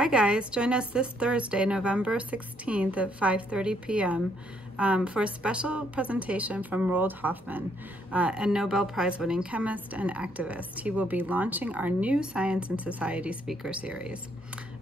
Hi guys, join us this Thursday, November 16th at 5.30 p.m. Um, for a special presentation from Roald Hoffmann, uh, a Nobel Prize winning chemist and activist. He will be launching our new Science and Society speaker series.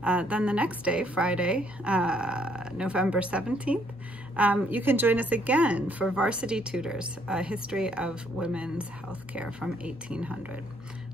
Uh, then the next day, Friday, uh, November 17th, um, you can join us again for Varsity Tutors, a history of women's healthcare from 1800.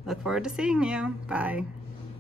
Look forward to seeing you. Bye.